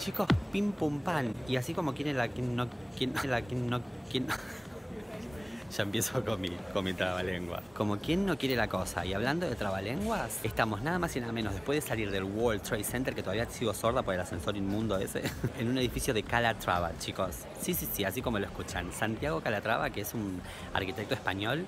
chicos, pim pum pan. Y así como quién la quien no, quién la quien no, quién. ya empiezo con mi, con mi trabalengua. Como quien no quiere la cosa. Y hablando de trabalenguas, estamos nada más y nada menos después de salir del World Trade Center, que todavía sigo sorda por el ascensor inmundo ese, en un edificio de Calatrava, chicos. Sí, sí, sí, así como lo escuchan. Santiago Calatrava, que es un arquitecto español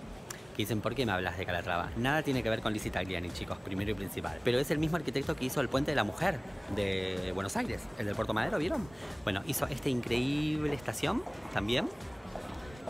que dicen, ¿por qué me hablas de Calatrava? Nada tiene que ver con Liz Tagliani, chicos, primero y principal. Pero es el mismo arquitecto que hizo el Puente de la Mujer de Buenos Aires, el del Puerto Madero, ¿vieron? Bueno, hizo esta increíble estación también,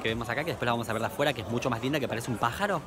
que vemos acá, que después la vamos a ver de afuera, que es mucho más linda, que parece un pájaro.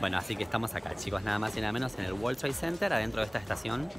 Bueno, así que estamos acá, chicos, nada más y nada menos en el World Trade Center, adentro de esta estación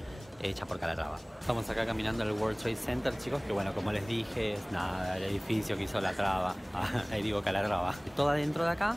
hecha por Calatrava. Estamos acá caminando el World Trade Center, chicos, que bueno, como les dije, es nada, el edificio que hizo la traba, ahí digo Calatrava. Todo adentro de acá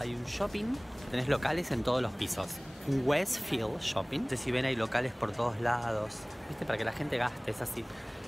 hay un shopping, tenés locales en todos los pisos. Westfield Shopping. No sé si ven, hay locales por todos lados. ¿Viste? Para que la gente gaste, es así.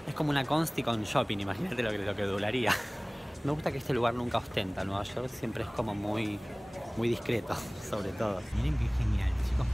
Es como una Consti con shopping, imagínate lo que, lo que duraría. Me gusta que este lugar nunca ostenta. Nueva York siempre es como muy, muy discreto, sobre todo. Miren qué genial, chicos.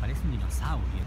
Parece un dinosaurio.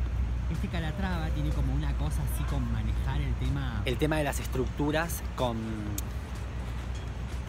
Este Calatrava tiene como una cosa así con manejar el tema. El tema de las estructuras con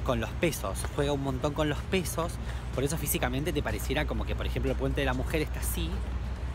con los pesos, juega un montón con los pesos, por eso físicamente te pareciera como que, por ejemplo, el puente de la mujer está así,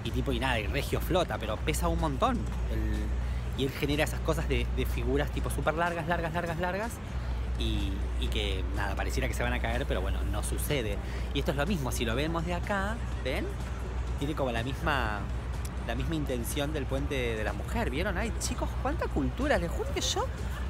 y tipo, y nada, el regio flota, pero pesa un montón. y él genera esas cosas de, figuras tipo súper largas, largas, largas, largas, y, y, que nada, pareciera que se van a caer, pero bueno, no sucede. Y esto es lo mismo, si lo vemos de acá, ¿ven? Tiene como la misma la misma intención del puente de la mujer, ¿vieron? Ay, chicos, cuánta cultura, les juro que yo,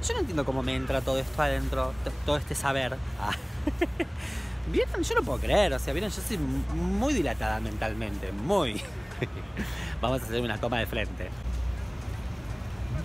yo no entiendo cómo me entra todo esto adentro, todo este saber. Ah. ¿Vieron? Yo no puedo creer, o sea, ¿vieron? Yo soy muy dilatada mentalmente, muy. Vamos a hacer una toma de frente.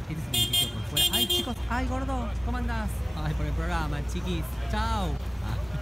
Por fuera. Ay, chicos, ay, gordo, ¿cómo andás? Ay, por el programa, chiquis, chao.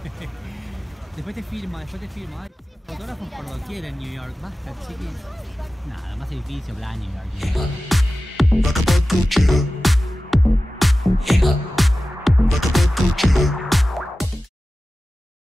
Después te firmo, después te firmo. Ay, fotógrafos por lo quieren en New York, basta, chiquis. Nada, más edificio, Blanding, Argentina.